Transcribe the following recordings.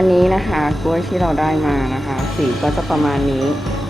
อันนี้นะคะกล้วยที่เราได้มานะคะ สีก็จะประมาณนี้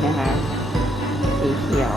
นะคะ สีเขียว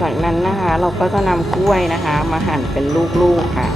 จากนั้นนะคะเราก็จะนำกล้วยนะคะ มาหั่นเป็นลูกๆค่ะ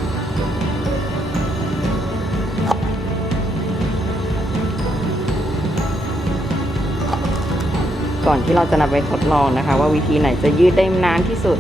ก่อนที่เราจะนำไปทดลองนะคะ ว่าวิธีไหนจะยืดได้นานที่สุด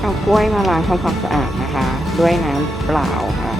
เอากล้วยมาล้างทำความสะอาดนะคะ ด้วยน้ำเปล่าค่ะ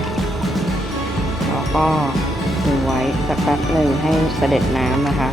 แล้วก็ทิ้งไว้สักแป๊บหนึ่งให้เสด็จน้ำนะคะ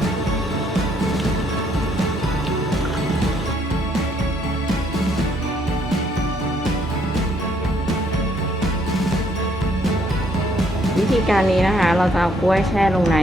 วิธีการนี้นะคะ เราจะเอากล้วยแช่ลงใน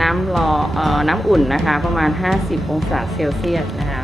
น้ำรอเอ่อน้ำอุ่นนะคะ ประมาณ 50 องศาเซลเซียสนะคะ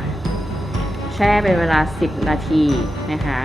แช่เป็นเวลา 10 นาทีนะคะ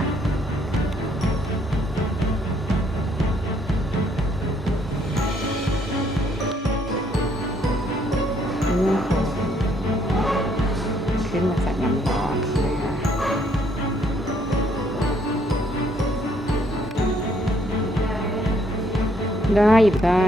ได้หยิบได้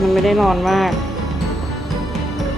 มันไม่ได้ร้อนมาก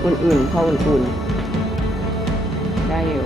อุ่นๆพออุ่นๆ ได้อยู่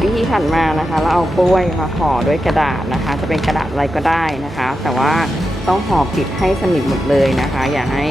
วิธีถัดมานะคะ เราเอากล้วยมาห่อด้วยกระดาษนะคะ จะเป็นกระดาษอะไรก็ได้นะคะ แต่ว่าต้องห่อปิดให้สนิทหมดเลยนะคะ อย่าให้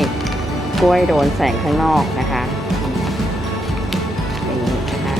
กล้วยโดนแสงข้างนอกนะคะอย่างนี้นะคะ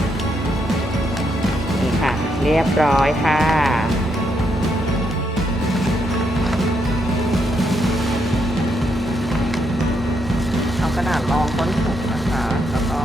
นี่ค่ะ เรียบร้อยค่ะ วางข้นถุงนะคะ แล้วก็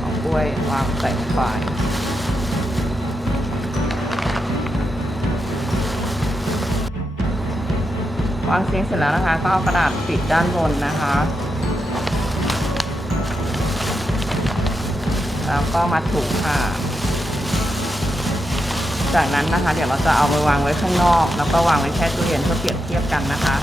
เอากล้วยวางใส่ลงไปวางเสียงเสร็จแล้วนะคะ ก็เอากระดาษปิดด้านบนนะคะ แล้วก็มัดถุงค่ะ จากนั้นนะคะ เดี๋ยวเราจะเอาไปวางไว้ข้างนอก แล้วก็วางไว้แช่ตู้เย็นเพื่อเปรียบเทียบกันนะคะ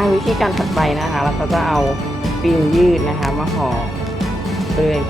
อ่าวิธีการถัดไปนะคะ เราก็จะเอาฟิลยืดนะคะ มาห่อบริเวณ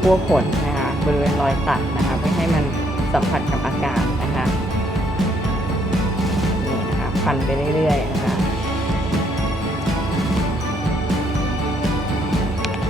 ขั้วขนนะคะ บริเวณรอยตัดนะคะเพื่อให้มันสัมผัสกับอากาศนะคะนี่นะคะพันไปเรื่อยๆนะคะ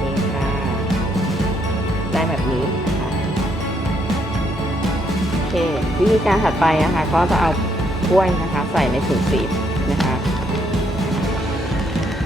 นี่ค่ะได้แบบนี้นะคะโอเควิธีการถัดไปนะคะ ก็จะเอากล้วยนะคะ ใส่ในถุงสีนะคะ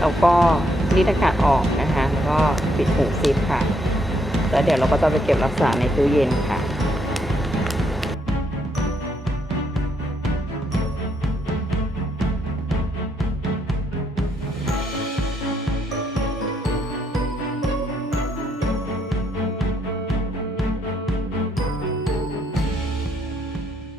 แล้วก็รีดอากาศออกนะคะ แล้วก็ปิดถุงซิปค่ะ แล้วเดี๋ยวเราก็จะไปเก็บรักษาในตู้เย็นค่ะ